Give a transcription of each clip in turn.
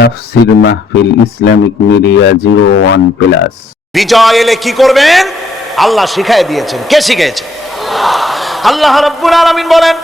তাফসির মাহফিল Islamic media zero one plus বিজয় এলে কি করবেন আল্লাহ শিখাই দিয়েছেন কে শিখিয়েছে আল্লাহ রাব্বুল আলামিন বলেন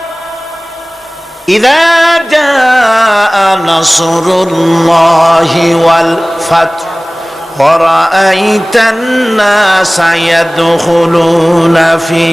ইযা জাআ নাসরুল্লাহি ওয়াল ফাতহ ورأيت الناس يدخلون في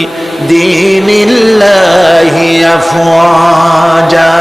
دين الله أفواجا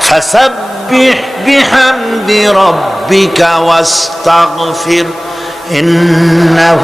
فسبح بحمد ربك واستغفر إنه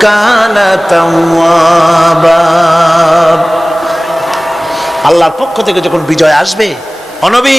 كان توابا আল্লাহর পক্ষ থেকে যখন বিজয় আসবে অনবী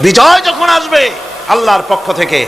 বিজয় যখন আসবে আল্লাহর পক্ষ থেকে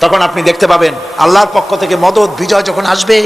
তখন আপনি দেখতে পাবেন আল্লাহর পক্ষ থেকে মদত বিজয় যখন আসবে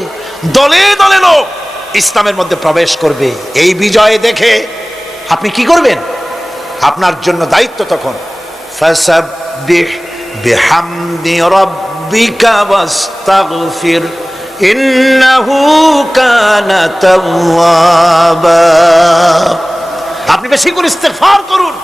দলে দলে লোক ইসলামের মধ্যে প্রবেশ করবে এই বিজয়ে দেখে আপনি কি করবেন আপনার জন্য দায়িত্ব তখন। ফাসাব্বিহ বিহামদি রাব্বিকা ওয়াস্তাগফির ইন্নাহু কানা তাওয়াবা। আপনি বেশি করে ইস্তেগফার করুন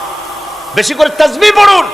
বেশি করে তাসবিহ পড়ুন।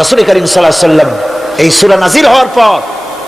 রাসূল করিম সাল্লাল্লাহু আলাইহি সাল্লাম এই সূরা নাজিল হওয়ার পর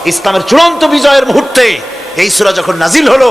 ইসলামের চূড়ান্ত বিজয়ের মুহূর্তে এই সূরা যখন নাজিল হলো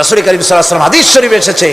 রাসূল করিম সাল্লাল্লাহু আলাইহি সাল্লাম হাদিস শরীফে এসেছে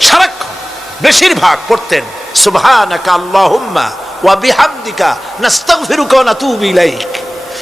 সারাক্ষণ বেশিরভাগ পড়তেন, সুবহানাকা আল্লাহুম্মা ওয়া বিহামদিকা নাস্তাগফিরুকা ওয়া নাতুবু ইলাইক।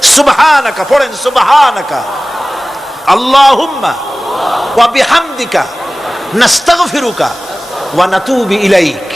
সুবহানাকা পড়েন, সুবহানাকা। আল্লাহুম্মা ওয়া বিহামদিকা নাস্তাগফিরুকা ওয়া নাতুবু ইলাইক।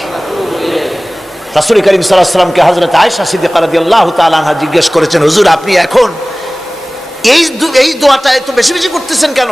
রাসূল করিম সাল্লাল্লাহু আলাইহি সাল্লামকে হযরত আয়েশা সিদ্দিকা রাদিয়াল্লাহু তাআলা আনহা জিজ্ঞেস করেছেন, হুজুর, আপনি এখন এই এই দোয়াটা এত বেশি বেশি করতেছেন কেন?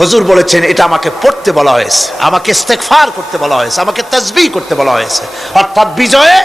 হুজুর বলেছেন, এটা আমাকে পড়তে বলা হয়েছে, আমাকে ইস্তেগফার করতে বলা হয়েছে, আমাকে তাসবিহ করতে বলা হয়েছে। অর্থাৎ বিজয়ে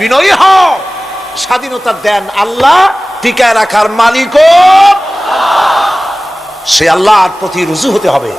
বিনয়ী হও। স্বাধীনতা দেন আল্লাহ, টিকায় রাখার মালিকও সে আল্লাহর প্রতি রুজু হতে হবে,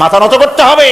মাথা নত করতে হবে।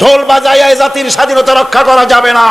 ঢোল বাজায় জাতির স্বাধীনতা রক্ষা করা যাবে না।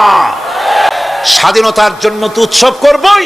স্বাধীনতার জন্য তো উৎসব করবই।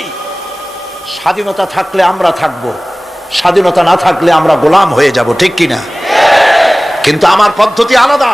স্বাধীনতা থাকলে আমরা থাকব, স্বাধীনতা না থাকলে আমরা গোলাম হয়ে যাব, ঠিক কিনা? কিন্তু আমার পদ্ধতি আলাদা।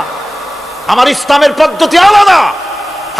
আমার ইসলামের পদ্ধতি আলাদা।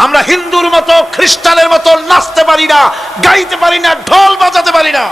আমরা হিন্দুর মতো, খ্রিস্টানের মতো নাচতে পারি না, গাইতে পারি না, ঢোল বাজাতে পারি না।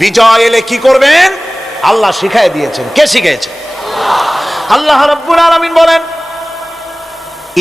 বিজয় এলে কি করবেন? আল্লাহ শিখাই দিয়েছেন। কে শিখেছে আল্লাহ রব্বুল আলামিন বলেন,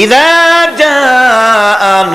ইদা জা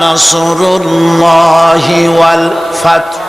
নাসরুল্লাহি ওয়াল ফাতহ।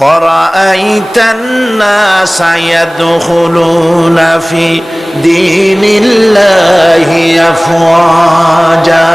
ورأيت الناس يدخلون في دين الله أفواجا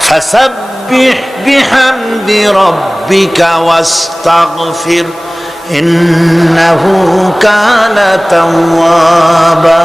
فسبح بحمد ربك واستغفر إنه كان توابا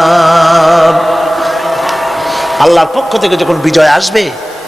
আল্লাহর পক্ষ থেকে যখন বিজয় আসবে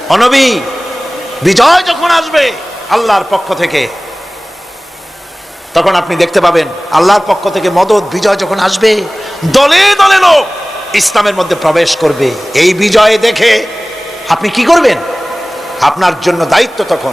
অনবী বিজয় যখন আসবে আল্লাহর পক্ষ থেকে তখন আপনি দেখতে পাবেন আল্লাহর পক্ষ থেকে মদত, বিজয় যখন আসবে, দলে দলে লোক ইসলামের মধ্যে প্রবেশ করবে। এই বিজয়ে দেখে আপনি কি করবেন? আপনার জন্য দায়িত্ব তখন।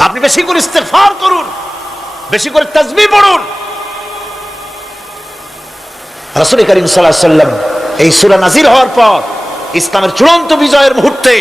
আপনি বেশি করে ইস্তেফার করুন, বেশি করে তাসবিহ পড়ুন। রাসূল করিম আলাইহি সাল্লাম এই সূরা নাজিল হওয়ার পর ইসলামের চূড়ান্ত বিজয়ের মুহূর্তে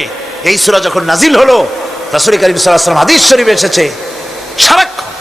এই সূরা যখন নাজিল হলো, রাসূল করিম সাল্লাম হাদিস শরীফে এসেছে, সারাক্ষণ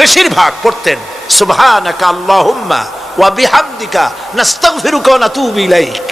বেশিরভাগ পড়তেন, সুবহানাকা আল্লাহুম্মা ওয়া বিহামদিকা নাস্তাগফিরুকা ওয়া নাতুবু ইলাইক।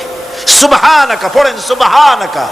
সুবহানাকা, পড়েন সুবহানাকা।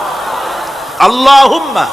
আল্লাহুম্মা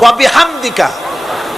ওয়া বিহামদিকা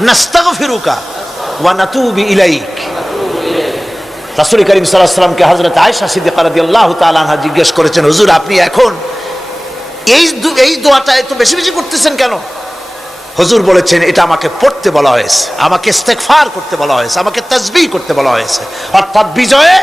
নাস্তাগফিরুকা ওয়া নাতুবু ইলাইক। রাসূল করিম সাল্লামকে হযরত আয়েশা সিদ্দিকা রাদিয়াল্লাহু তাআলা জিজ্ঞেস করেছেন, হুজুর, আপনি এখন এই এই দোয়াটা এত বেশি বেশি করতেছেন কেন? হুজুর বলেছেন, এটা আমাকে পড়তে বলা হয়েছে, আমাকে ইস্তেগফার করতে বলা হয়েছে, আমাকে তাসবিহ করতে বলা হয়েছে। অর্থাৎ বিজয়ে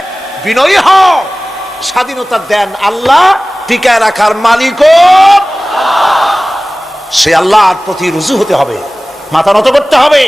বিনয়ী হও, স্বাধীনতা দেন আল্লাহ, টিকায় রাখার মালিকও সে আল্লাহর প্রতি রুজু হতে হবে, মাথা নত করতে হবে,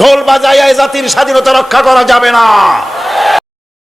ঢোল বাজায় জাতির স্বাধীনতা রক্ষা করা যাবে না।